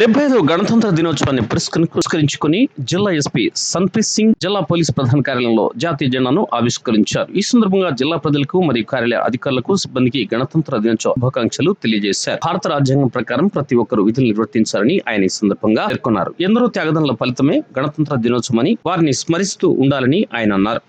డెబ్బై ఐదవ గణతంత్ర దినోత్సవాన్ని పురస్కరించుకుని జిల్లా ఎస్పీ సన్ప్రీత్ సింగ్ జిల్లా పోలీస్ ప్రధాన కార్యాలయంలో జాతీయ జెండాను ఆవిష్కరించారు. ఈ సందర్భంగా జిల్లా ప్రజలకు మరియు కార్యాలయ అధికారులకు సిబ్బందికి గణతంత్ర దినోత్సవ శుభాకాంక్షలు తెలియజేశారు. భారత రాజ్యాంగం ప్రకారం ప్రతి ఒక్కరూ విధులు నిర్వర్తించాలని ఆయన ఈ సందర్భంగా పేర్కొన్నారు. ఎందరో త్యాగదనుల ఫలితమే గణతంత్ర దినోత్సవమని వారిని స్మరిస్తూ ఉండాలని ఆయన అన్నారు.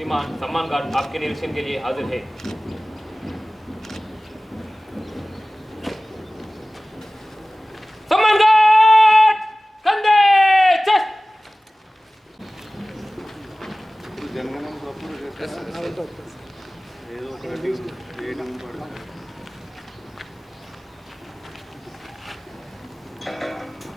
श्रीमान सम्मान गार्ड आपके निरीक्षण के लिए हाजिर है। सम्मान गार्ड कंधे चेस्ट।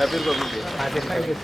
హ్యాపీ రిపబ్లిక్ డే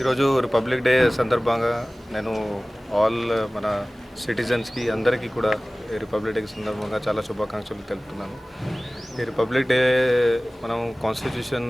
ఈరోజు రిపబ్లిక్ డే సందర్భంగా నేను ఆల్ మన సిటిజన్స్కి అందరికీ కూడా ఈ రిపబ్లిక్ డే సందర్భంగా చాలా శుభాకాంక్షలు తెలుపుతున్నాను. ఈ రిపబ్లిక్ డే మనం కాన్స్టిట్యూషన్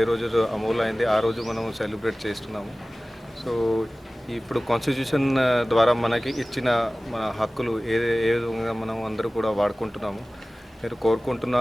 ఏ రోజు అమలు అయింది ఆ రోజు మనం సెలబ్రేట్ చేస్తున్నాము. సో ఇప్పుడు కాన్స్టిట్యూషన్ ద్వారా మనకి ఇచ్చిన మన హక్కులు ఏ ఏ విధంగా మనం అందరూ కూడా వాడుకుంటున్నాము. మీరు కోరుకుంటున్న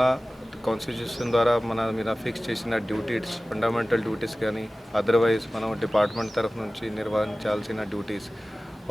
కాన్స్టిట్యూషన్ ద్వారా మన మీద ఫిక్స్ చేసిన డ్యూటీస్ ఫండమెంటల్ డ్యూటీస్ కానీ అదర్వైజ్ మనం డిపార్ట్మెంట్ తరఫు నుంచి నిర్వహించాల్సిన డ్యూటీస్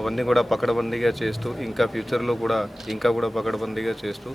అవన్నీ కూడా పకడబందీగా చేస్తూ ఇంకా ఫ్యూచర్లో కూడా ఇంకా కూడా పకడబందీగా చేస్తూ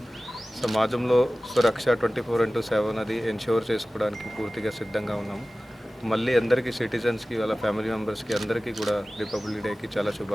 సమాజంలో సురక్ష ట్వంటీ ఫోర్ ఇంటూ సెవెన్ అది ఎన్ష్యూర్ చేసుకోవడానికి పూర్తిగా సిద్ధంగా ఉన్నాము. మళ్ళీ అందరికీ సిటిజన్స్కి వాళ్ళ ఫ్యామిలీ మెంబర్స్కి అందరికీ కూడా రిపబ్లిక్ డేకి చాలా శుభ